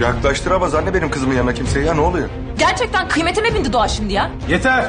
Yaklaştıramaz anne benim kızımın yanına kimseyi ya ne oluyor? Gerçekten kıymetime bindi Doğa şimdi ya. Yeter!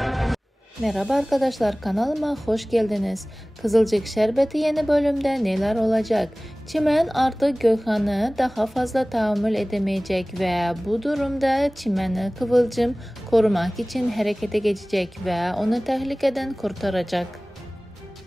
Merhaba arkadaşlar kanalıma hoş geldiniz. Kızılcık Şerbeti yeni bölümde neler olacak? Çimen artık Gökhan'ı daha fazla tahammül edemeyecek ve bu durumda Çimen'i Kıvılcım korumak için harekete geçecek ve onu tehlikeden kurtaracak.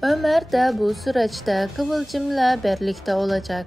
Ömer de bu süreçte Kıvılcım'la birlikte olacak.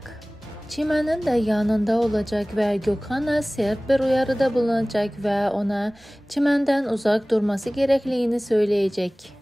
Çimen'in de yanında olacak ve Gökhan'a sert bir uyarıda bulunacak ve ona Çimen'den uzak durması gerekliliğini söyleyecek.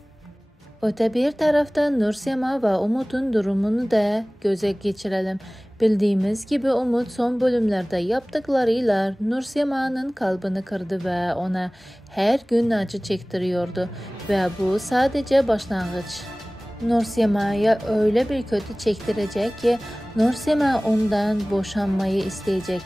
Öte bir tarafta Nursema ve Umut'un durumunu da göze geçirelim. Bildiğimiz gibi Umut son bölümlerde yaptıklarıyla Nursema'nın kalbini kırdı ve ona her gün acı çektiriyordu ve bu sadece başlangıç. Nursema'ya öyle bir kötü çektirecek ki Nursema ondan boşanmayı isteyecek.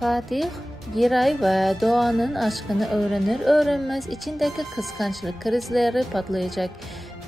Fatih, Giray ve Doğan'ın aşkını öğrenir öğrenmez içindeki kıskançlık krizleri patlayacak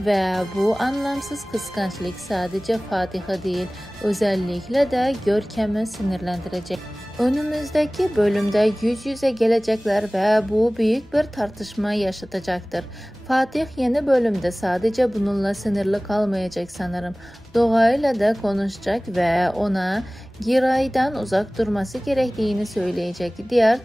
ve bu anlamsız kıskançlık sadece Fatih'i değil özellikle de Görkem'i sinirlendirecek. Önümüzdeki bölümde yüz yüze gelecekler ve bu büyük bir tartışma yaşatacaktır. Fatih yeni bölümde sadece bununla sınırlı kalmayacak sanırım. Doğayla da konuşacak ve ona Giray'dan uzak durması gerektiğini söyleyecek. Diğer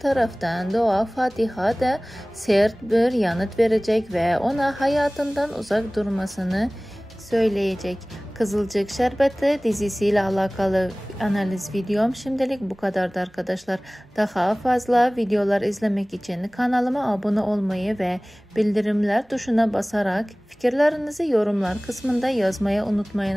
taraftan Doğa Fatih'a da sert bir yanıt verecek ve ona hayatından uzak durmasını söyleyecek. Kızılcık Şerbeti dizisiyle alakalı analiz videom şimdilik bu kadardı arkadaşlar. Daha fazla videolar izlemek için kanalıma abone olmayı ve bildirimler tuşuna basarak fikirlerinizi yorumlar kısmında yazmayı unutmayın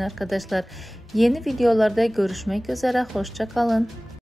arkadaşlar. Yeni videolarda görüşmek üzere. Hoşçakalın.